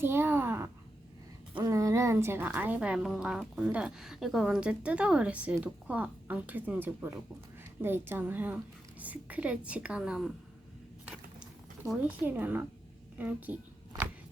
안녕하세요. 오늘은 제가 아이브 앨범 갈 건데 이거 언제 뜯어버렸어요. 놓고 안 켜진지 모르고. 근데 있잖아요. 스크래치가 남 보이시려나? 여기.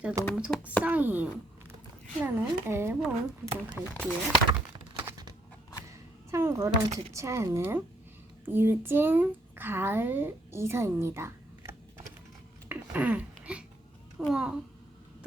제가 너무 속상해요. 하나는 앨범 구경 갈게요. 참고로 주차는 유진 가을 이서입니다. 우와,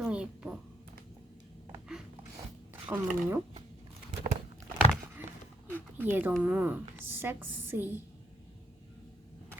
너무 예뻐. 잠깐만요. 얘 너무 섹시.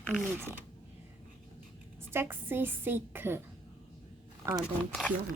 아니지. 섹시 시크. 아, 너무 귀여워.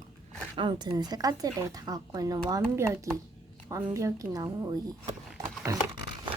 아무튼 세 가지를 다 갖고 있는 완벽이. 완벽이 나오이.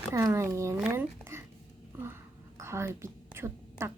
그다음에 얘는 와, 가을 미쳤다.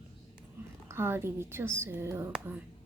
가을이 미쳤어요, 여러분.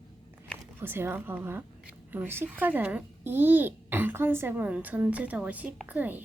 보세요, 봐봐요. 그럼 시크는 이 컨셉은 전체적으로 시크예요.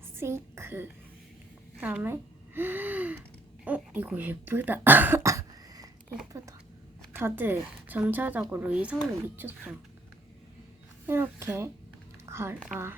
시크. 그다음에 어 이거 예쁘다. 예쁘다. 다들 전체적으로 이성을 미쳤어. 이렇게 갈아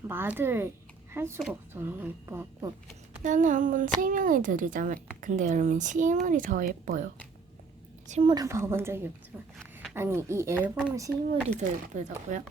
맛을 할 수가 없어 너무 예뻐갖고 나는 한번 설명을 드리자면 근데 여러분 실물이 더 예뻐요. 실물을 봐본 적이 없지만 아니 이 앨범 실물이 더 예쁘다고요?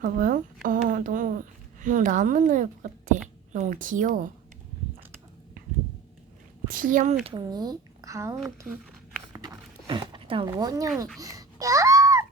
봐봐요. 어 너무 너무 나무늘 같아. 너무 귀여워. 귀염둥이 가을이 그다음 원영이 야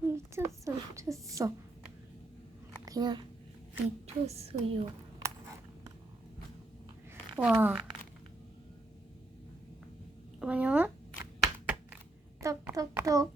미쳤어 미쳤어 그냥 미쳤어요. 와 원영아 떡떡떡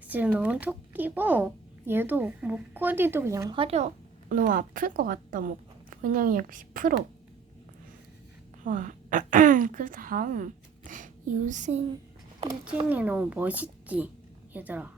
지금 너무 토끼고 얘도 목걸이도 그냥 화려 너무 아플 것 같다 목. 그냥 역시 프로. 와그 다음. 유진 유진이 너무 멋있지 얘들아.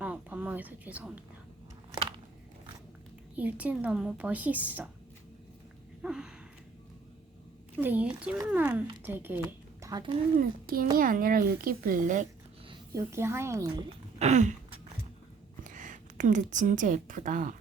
어 반말해서 죄송합니다. 유진 너무 멋있어. 아, 근데 유진만 되게 다른 느낌이 아니라 여기 블랙, 여기 하얀이 있네. 근데 진짜 예쁘다.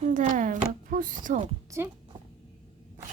근데 왜 포스터 없지?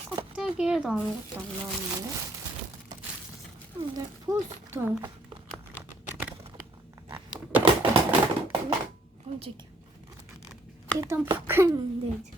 껍데기에도 아무것도 안 나왔는데? 근데 포스터. 어? 깜짝이야. 일단 포크했는데 이제.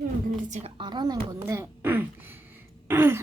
음, 근데 제가 알아낸 건데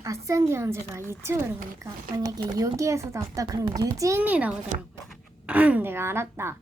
아센디언 제가 유튜브를 보니까 만약에 여기에서 나왔다 그럼 유진이 나오더라고요. 내가 알았다.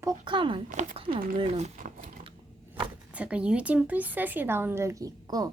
포카만, 포카만 물론. 제가 유진 풀셋이 나온 적이 있고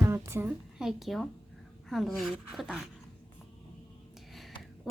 아무튼 할게요. 아 너무 예쁘다.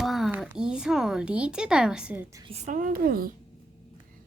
와 이성 리즈 닮았어요. 둘이 쌍둥이.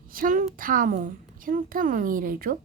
현타몽, 현타몽이래죠?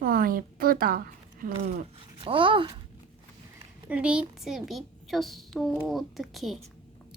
와 예쁘다. 너무 어? 리즈 미쳤어. 어떡해.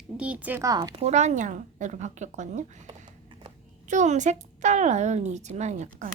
리즈가 보라냥으로 바뀌었거든요. 좀 색달라요 리즈만 약간.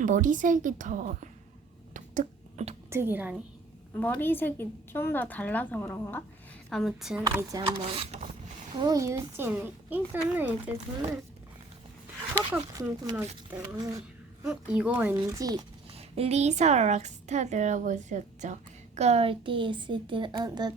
머리색이 더 독특 독특이라니. 머리색이 좀 더 달라서 그런가? 아무튼 이제 한번. 어 유진. 일단은 이제 저는 커가 궁금하기 때문에. 어 이거 왠지 리사 락스타 들어보셨죠? Girl, this is the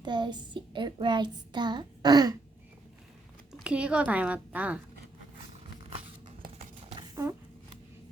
day, 락스타. 그거 닮았다. 어?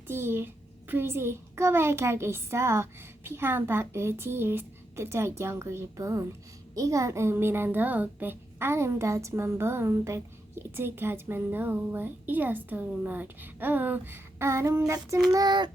Dear, pretty, 고백할 게 있어. 피한 방울 tears, 그저 영국 일본. 이건 은밀한 독백, 아름다지만 본백. Way, it's just too much. Oh, 아름답지만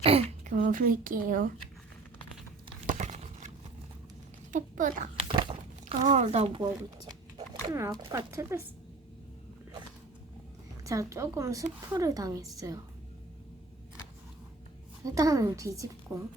그만 부를게요. 예쁘다. 아, 나 뭐하고 있지? 응, 아까 찾았어. 자, 조금 스포를 당했어요. 일단은 뒤집고.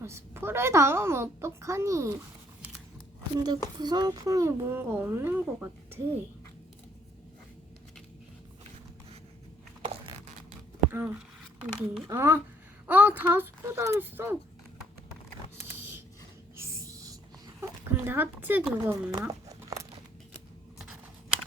아, 스포를 당하면 어떡하니? 근데 구성품이 뭔가 없는 것 같아. 아, 여기. 아, 아, 다 스포 당했어. 어, 근데 하트 그거 없나?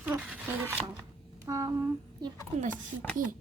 어, 여기다. 아, 예쁘다, CD.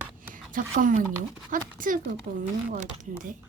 잠깐만요. 하트 그거 없는 것 같은데.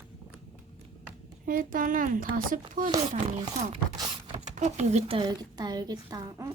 일단은 다 스포를 당해서. 어, 여기 있다, 여기 있다, 여기 있다. 어?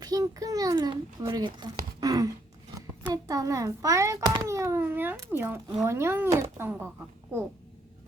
핑크면은 모르겠다. 일단은 빨강이면 영, 원형이었던 것 같고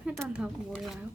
일단 다 몰라요.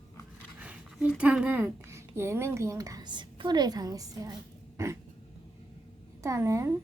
일단은 얘는 그냥 다 스프를 당했어요. 일단은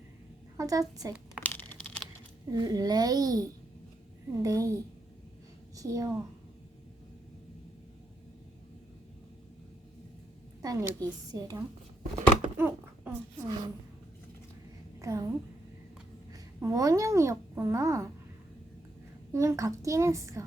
화자책 레이 레이 귀여워. 일단 여기 있으렴. 어, 어, 어. 다음 원형이었구나. 그냥 같긴 했어.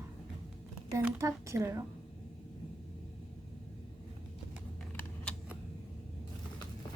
렌타큘러.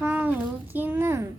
아 여기는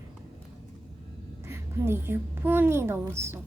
근데 6분이 넘었어.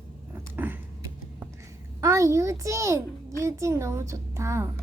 아 유진, 유진 너무 좋다.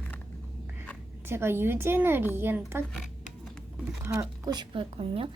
제가 유진을 이게는 딱 갖고 싶어 했거든요.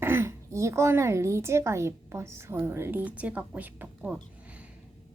이거는 리즈가 예뻤어. 리즈 갖고 싶었고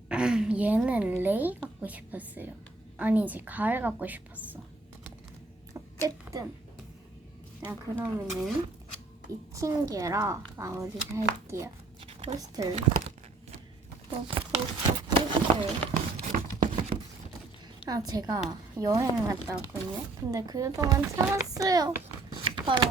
얘는 레이 갖고 싶었어요. 아니지 가을 갖고 싶었어. 어쨌든 자 그러면은 이 친구라 마무리를 할게요. 포스터 포스터 아 제가 여행을 갔다 왔거든요. 근데 그동안 참았어요. 바로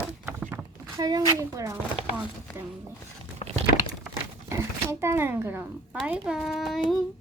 촬영집을 안 갖고 왔기 때문에. 일단은 그럼 바이바이